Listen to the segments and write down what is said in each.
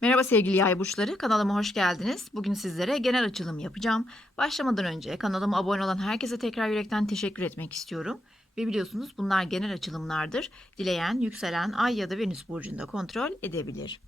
Merhaba sevgili yay burçları, kanalıma hoş geldiniz. Bugün sizlere genel açılım yapacağım. Başlamadan önce kanalıma abone olan herkese tekrar yürekten teşekkür etmek istiyorum. Ve biliyorsunuz bunlar genel açılımlardır. Dileyen, yükselen, ay ya da venüs burcunda kontrol edebilir.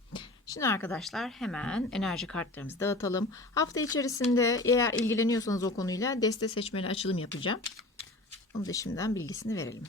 Şimdi arkadaşlar hemen enerji kartlarımızı dağıtalım. Hafta içerisinde eğer ilgileniyorsanız o konuyla deste seçmeli açılım yapacağım. Onu da şimdiden bilgisini verelim.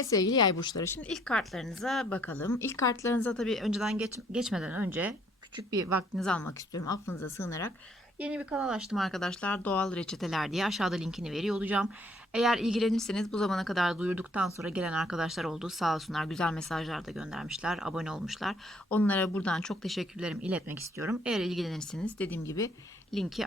Evet sevgili yay burçları şimdi ilk kartlarınıza bakalım. İlk kartlarınıza tabii önceden geç, geçmeden önce küçük bir vaktinizi almak istiyorum affınıza sığınarak. Yeni bir kanal açtım arkadaşlar doğal reçeteler diye aşağıda linkini veriyor olacağım. Eğer ilgilenirseniz bu zamana kadar duyurduktan sonra gelen arkadaşlar oldu sağ olsunlar güzel mesajlar da göndermişler abone olmuşlar. Onlara buradan çok teşekkürlerimi iletmek istiyorum. Eğer ilgilenirseniz dediğim gibi linki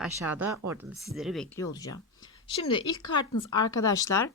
aşağıda orada da sizleri bekliyor olacağım. Şimdi ilk kartınız arkadaşlar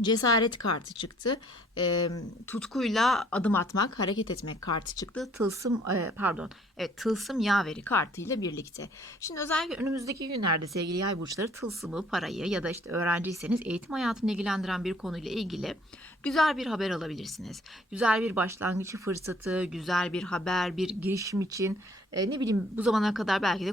cesaret kartı çıktı. E, tutkuyla adım atmak, hareket etmek kartı çıktı. Tılsım e, pardon, evet tılsım yaveri kartı ile birlikte. Şimdi özellikle önümüzdeki günlerde sevgili yay burçları tılsımı, parayı ya da işte öğrenciyseniz eğitim hayatını ilgilendiren bir konuyla ilgili güzel bir haber alabilirsiniz. Güzel bir başlangıç fırsatı, güzel bir haber, bir girişim için e, ne bileyim bu zamana kadar belki de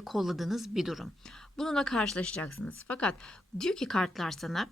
kolladığınız bir durum. Bununla karşılaşacaksınız. Fakat diyor ki kartlar sana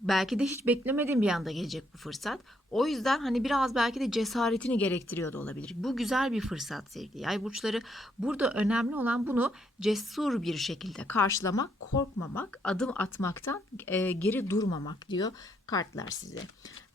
belki de hiç beklemediğin bir anda gelecek bu fırsat. O yüzden hani biraz belki de cesaretini gerektiriyor da olabilir. Bu güzel bir fırsat sevgili yay burçları. Burada önemli olan bunu cesur bir şekilde karşılamak, korkmamak, adım atmaktan e, geri durmamak diyor kartlar size.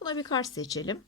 Buna bir kart seçelim.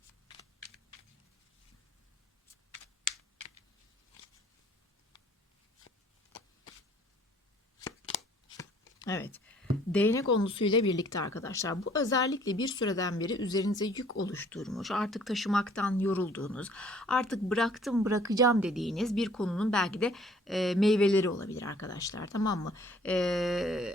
Evet. Değnek onlusu ile birlikte arkadaşlar. Bu özellikle bir süreden beri üzerinize yük oluşturmuş. Artık taşımaktan yorulduğunuz, artık bıraktım bırakacağım dediğiniz bir konunun belki de e, meyveleri olabilir arkadaşlar. Tamam mı? E,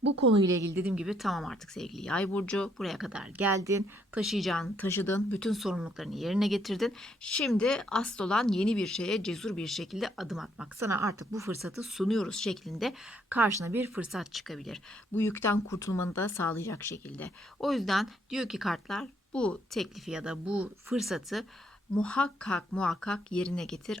bu konuyla ilgili dediğim gibi tamam artık sevgili yay burcu buraya kadar geldin. Taşıyacağını taşıdın bütün sorumluluklarını yerine getirdin. Şimdi asıl olan yeni bir şeye cesur bir şekilde adım atmak. Sana artık bu fırsatı sunuyoruz şeklinde karşına bir fırsat çıkabilir. Bu yükten kurtulmanı da sağlayacak şekilde. O yüzden diyor ki kartlar bu teklifi ya da bu fırsatı muhakkak muhakkak yerine getir.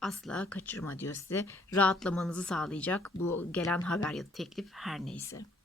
Asla kaçırma diyor size. Rahatlamanızı sağlayacak bu gelen haber ya da teklif her neyse.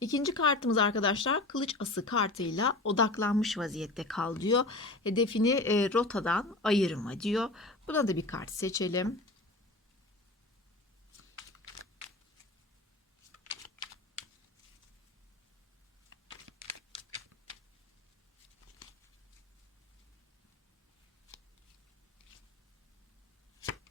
İkinci kartımız arkadaşlar kılıç ası kartıyla odaklanmış vaziyette kal diyor. Hedefini e, rotadan ayırma diyor. Buna da bir kart seçelim.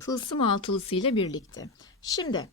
Tılsım altılısı ile birlikte. Şimdi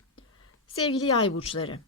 sevgili yay burçları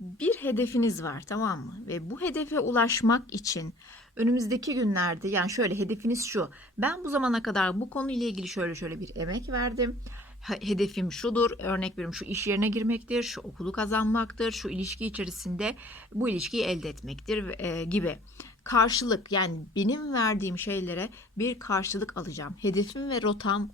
bir hedefiniz var tamam mı? Ve bu hedefe ulaşmak için önümüzdeki günlerde yani şöyle hedefiniz şu. Ben bu zamana kadar bu konuyla ilgili şöyle şöyle bir emek verdim. Hedefim şudur. Örnek veriyorum şu iş yerine girmektir, şu okulu kazanmaktır, şu ilişki içerisinde bu ilişkiyi elde etmektir e, gibi. Karşılık yani benim verdiğim şeylere bir karşılık alacağım. Hedefim ve rotam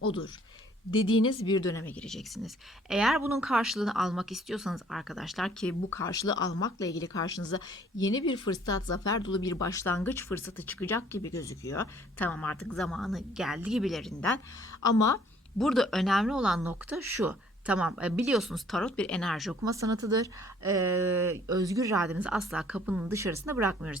odur dediğiniz bir döneme gireceksiniz. Eğer bunun karşılığını almak istiyorsanız arkadaşlar ki bu karşılığı almakla ilgili karşınıza yeni bir fırsat, zafer dolu bir başlangıç fırsatı çıkacak gibi gözüküyor. Tamam artık zamanı geldi gibilerinden. Ama burada önemli olan nokta şu. Tamam e, biliyorsunuz tarot bir enerji okuma sanatıdır. Ee, özgür irademizi asla kapının dışarısında bırakmıyoruz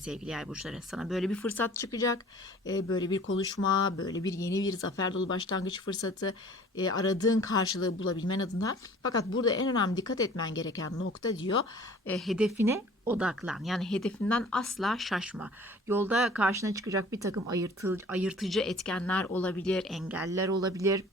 sevgili yay burçları. Sana böyle bir fırsat çıkacak. Ee, böyle bir konuşma, böyle bir yeni bir zafer dolu başlangıç fırsatı. e, aradığın karşılığı bulabilmen adına. Fakat burada en önemli dikkat etmen gereken nokta diyor. e, hedefine odaklan. Yani hedefinden asla şaşma. Yolda karşına çıkacak bir takım ayırtı, ayırtıcı etkenler olabilir, engeller olabilir.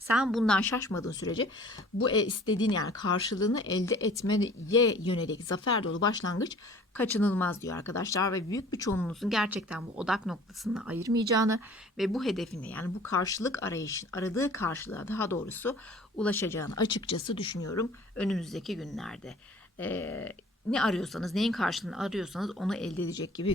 Sen bundan şaşmadığın sürece bu e, istediğin yani karşılığını elde etmeye yönelik zafer dolu başlangıç kaçınılmaz diyor arkadaşlar ve büyük bir çoğunluğunuzun gerçekten bu odak noktasını ayırmayacağını ve bu hedefine yani bu karşılık arayışın aradığı karşılığa daha doğrusu ulaşacağını açıkçası düşünüyorum önümüzdeki günlerde. Ee, ne arıyorsanız, neyin karşılığını arıyorsanız onu elde edecek gibi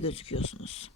gözüküyorsunuz.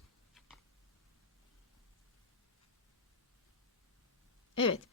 Evet.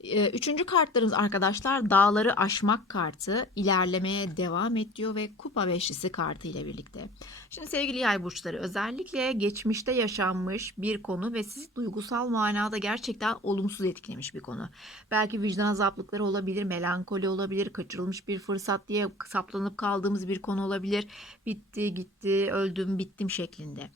Ee, Üçüncü kartlarımız arkadaşlar dağları aşmak kartı ilerlemeye devam et diyor ve kupa beşlisi kartı ile birlikte. Şimdi sevgili yay burçları özellikle geçmişte yaşanmış bir konu ve sizi duygusal manada gerçekten olumsuz etkilemiş bir konu. Belki vicdan azaplıkları olabilir, melankoli olabilir, kaçırılmış bir fırsat diye saplanıp kaldığımız bir konu olabilir. Bitti, gitti, öldüm, bittim şeklinde.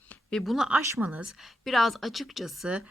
Ve bunu aşmanız biraz açıkçası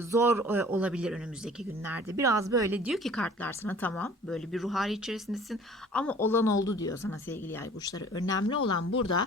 zor olabilir önümüzdeki günlerde. Biraz böyle diyor ki kartlar sana tamam böyle bir ruh hali içerisindesin ama olan oldu diyor sana sevgili yay burçları. Önemli olan burada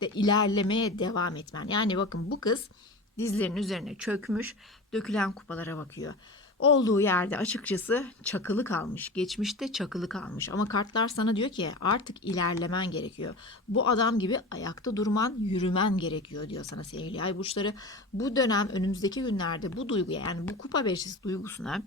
de ilerlemeye devam etmen. Yani bakın bu kız dizlerinin üzerine çökmüş dökülen kupalara bakıyor. Olduğu yerde açıkçası çakılı kalmış. Geçmişte çakılı kalmış. Ama kartlar sana diyor ki artık ilerlemen gerekiyor. Bu adam gibi ayakta durman, yürümen gerekiyor diyor sana sevgili ay burçları. Bu dönem önümüzdeki günlerde bu duyguya yani bu kupa beşlisi duygusuna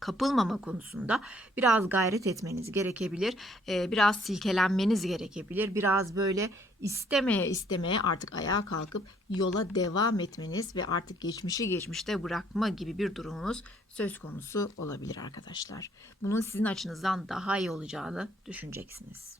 kapılmama konusunda biraz gayret etmeniz gerekebilir. Ee, biraz silkelenmeniz gerekebilir. Biraz böyle istemeye istemeye artık ayağa kalkıp yola devam etmeniz ve artık geçmişi geçmişte bırakma gibi bir durumunuz söz konusu olabilir arkadaşlar. Bunun sizin açınızdan daha iyi olacağını düşüneceksiniz.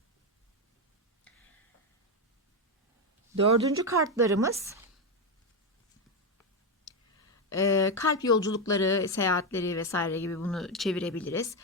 Dördüncü kartlarımız e, kalp yolculukları, seyahatleri vesaire gibi bunu çevirebiliriz.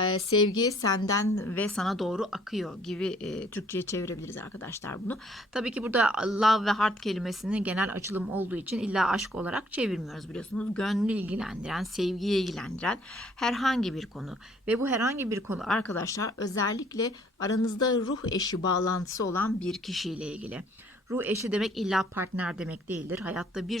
E, sevgi senden ve sana doğru akıyor gibi e, Türkçe'ye çevirebiliriz arkadaşlar bunu. Tabii ki burada love ve heart kelimesini genel açılım olduğu için illa aşk olarak çevirmiyoruz biliyorsunuz. Gönlü ilgilendiren, sevgiye ilgilendiren herhangi bir konu. Ve bu herhangi bir konu arkadaşlar özellikle aranızda ruh eşi bağlantısı olan bir kişiyle ilgili. Ruh eşi demek illa partner demek değildir. Hayatta bir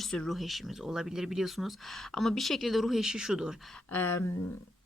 sürü ruh eşimiz olabilir biliyorsunuz. Ama bir şekilde ruh eşi şudur.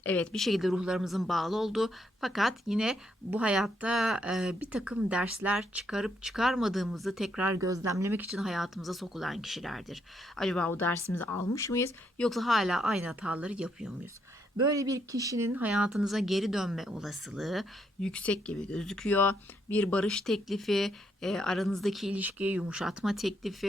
Evet bir şekilde ruhlarımızın bağlı olduğu fakat yine bu hayatta bir takım dersler çıkarıp çıkarmadığımızı tekrar gözlemlemek için hayatımıza sokulan kişilerdir. Acaba o dersimizi almış mıyız yoksa hala aynı hataları yapıyor muyuz? Böyle bir kişinin hayatınıza geri dönme olasılığı yüksek gibi gözüküyor. Bir barış teklifi, e, aranızdaki ilişkiyi yumuşatma teklifi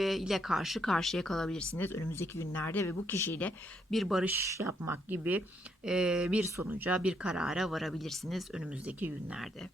ile karşı karşıya kalabilirsiniz önümüzdeki günlerde ve bu kişiyle bir barış yapmak gibi e, bir sonuca, bir karara varabilirsiniz önümüzdeki günlerde.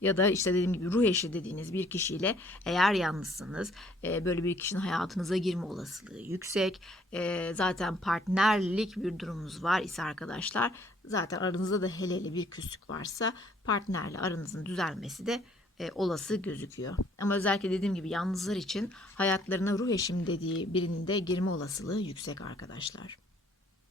Ya da işte dediğim gibi ruh eşi dediğiniz bir kişiyle eğer yalnızsınız e, böyle bir kişinin hayatınıza girme olasılığı yüksek. E, zaten partnerlik bir durumunuz var ise arkadaşlar zaten aranızda da hele hele bir küslük varsa partnerle aranızın düzelmesi de e, olası gözüküyor. Ama özellikle dediğim gibi yalnızlar için hayatlarına ruh eşim dediği birinin de girme olasılığı yüksek arkadaşlar.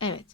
Evet.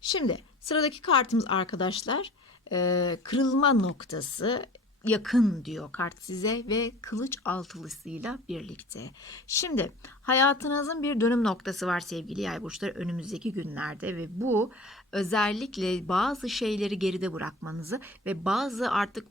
Şimdi sıradaki kartımız arkadaşlar e, kırılma noktası yakın diyor kart size ve kılıç altılısıyla birlikte. Şimdi hayatınızın bir dönüm noktası var sevgili yay burçları önümüzdeki günlerde ve bu özellikle bazı şeyleri geride bırakmanızı ve bazı artık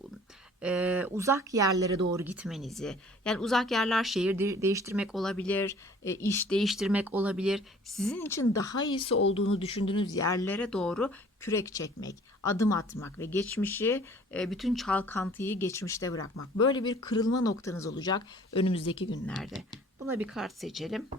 e, uzak yerlere doğru gitmenizi. Yani uzak yerler şehir de- değiştirmek olabilir, e, iş değiştirmek olabilir. Sizin için daha iyisi olduğunu düşündüğünüz yerlere doğru kürek çekmek, adım atmak ve geçmişi, e, bütün çalkantıyı geçmişte bırakmak. Böyle bir kırılma noktanız olacak önümüzdeki günlerde. Buna bir kart seçelim.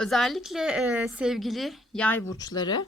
Özellikle e, sevgili yay burçları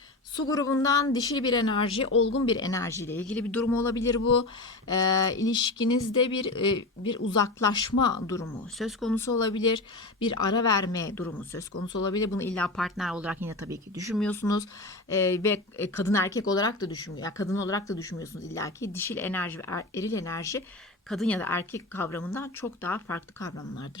su grubundan dişil bir enerji, olgun bir enerjiyle ilgili bir durum olabilir bu. E, ilişkinizde bir e, bir uzaklaşma durumu söz konusu olabilir. Bir ara verme durumu söz konusu olabilir. Bunu illa partner olarak yine tabii ki düşünmüyorsunuz. E, ve kadın erkek olarak da düşünmüyor. Yani kadın olarak da düşünmüyorsunuz illa ki. Dişil enerji er- eril enerji kadın ya da erkek kavramından çok daha farklı kavramlardır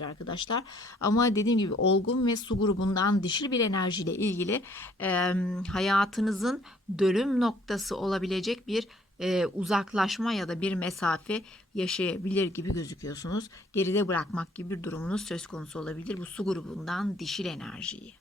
arkadaşlar. Ama dediğim gibi olgun ve su grubundan dişil bir enerjiyle ilgili e, hayatınızın dönüm noktası olabilecek bir e, uzaklaşma ya da bir mesafe yaşayabilir gibi gözüküyorsunuz. Geride bırakmak gibi bir durumunuz söz konusu olabilir bu su grubundan dişil enerjiyi.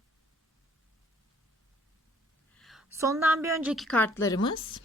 Sondan bir önceki kartlarımız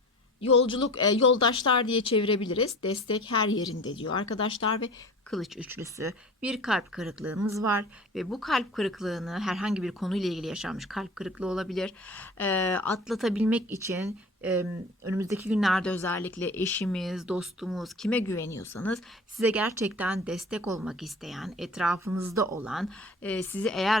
Yolculuk, e, yoldaşlar diye çevirebiliriz. Destek her yerinde diyor arkadaşlar ve kılıç üçlüsü. Bir kalp kırıklığımız var ve bu kalp kırıklığını herhangi bir konuyla ilgili yaşanmış kalp kırıklığı olabilir. E, atlatabilmek için e, önümüzdeki günlerde özellikle eşimiz, dostumuz, kime güveniyorsanız size gerçekten destek olmak isteyen, etrafınızda olan, e, sizi eğer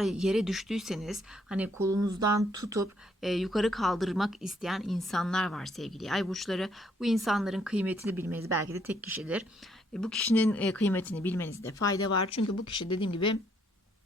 yere düştüyseniz hani kolunuzdan tutup e, yukarı kaldırmak isteyen insanlar var sevgili ay burçları. Bu insanların kıymetini bilmeniz belki de tek kişidir. E, bu kişinin e, kıymetini bilmenizde fayda var. Çünkü bu kişi dediğim gibi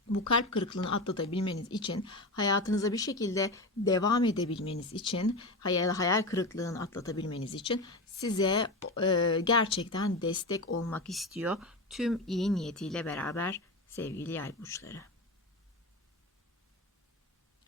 bu kalp kırıklığını atlatabilmeniz için, hayatınıza bir şekilde devam edebilmeniz için, hayal, hayal kırıklığını atlatabilmeniz için size e, gerçekten destek olmak istiyor. Tüm iyi niyetiyle beraber sevgili yay burçları.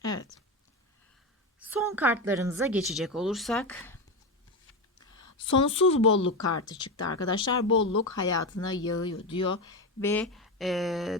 Evet. Son kartlarımıza geçecek olursak sonsuz bolluk kartı çıktı arkadaşlar. Bolluk hayatına yağıyor diyor ve e,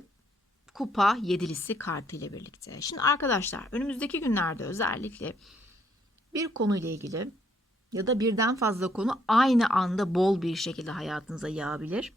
kupa yedilisi kartı ile birlikte. Şimdi arkadaşlar önümüzdeki günlerde özellikle bir konuyla ilgili ya da birden fazla konu aynı anda bol bir şekilde hayatınıza yağabilir.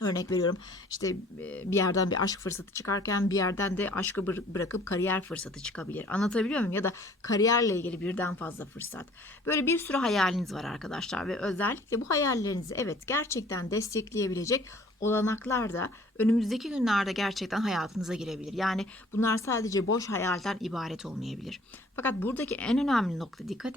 Örnek veriyorum işte bir yerden bir aşk fırsatı çıkarken bir yerden de aşkı bırakıp kariyer fırsatı çıkabilir. Anlatabiliyor muyum? Ya da kariyerle ilgili birden fazla fırsat. Böyle bir sürü hayaliniz var arkadaşlar ve özellikle bu hayallerinizi evet gerçekten destekleyebilecek olanaklar da önümüzdeki günlerde gerçekten hayatınıza girebilir. Yani bunlar sadece boş hayalden ibaret olmayabilir. Fakat buradaki en önemli nokta dikkat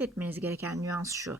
etmeniz gereken nüans şu.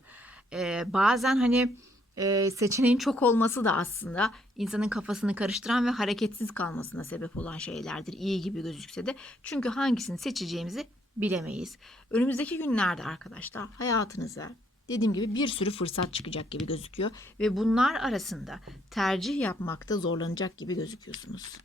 Ee, bazen hani e, seçeneğin çok olması da aslında insanın kafasını karıştıran ve hareketsiz kalmasına sebep olan şeylerdir. İyi gibi gözükse de. Çünkü hangisini seçeceğimizi bilemeyiz. Önümüzdeki günlerde arkadaşlar hayatınıza dediğim gibi bir sürü fırsat çıkacak gibi gözüküyor ve bunlar arasında tercih yapmakta zorlanacak gibi gözüküyorsunuz.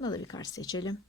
Buna da bir kart seçelim.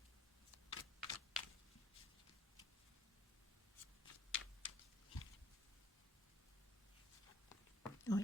Ay,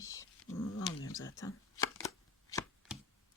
bunu zaten.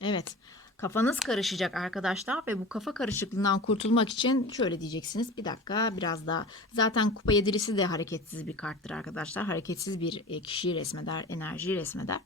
Evet. Kafanız karışacak arkadaşlar ve bu kafa karışıklığından kurtulmak için şöyle diyeceksiniz. Bir dakika biraz daha. Zaten kupa yedilisi de hareketsiz bir karttır arkadaşlar. Hareketsiz bir e, kişiyi resmeder, enerjiyi resmeder.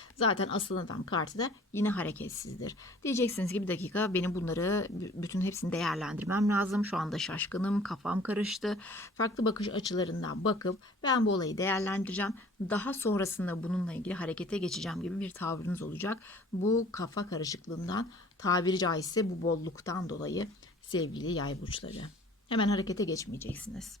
Zaten asıl adam kartı da yine hareketsizdir. Diyeceksiniz ki bir dakika benim bunları bütün hepsini değerlendirmem lazım. Şu anda şaşkınım, kafam karıştı. Farklı bakış açılarından bakıp ben bu olayı değerlendireceğim. Daha sonrasında bununla ilgili harekete geçeceğim gibi bir tavrınız olacak. Bu kafa karışıklığından tabiri caizse bu bolluktan dolayı sevgili yay burçları. Hemen harekete geçmeyeceksiniz.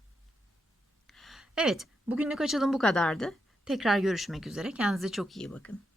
Evet, bugünlük açılım bu kadardı. Tekrar görüşmek üzere. Kendinize çok iyi bakın.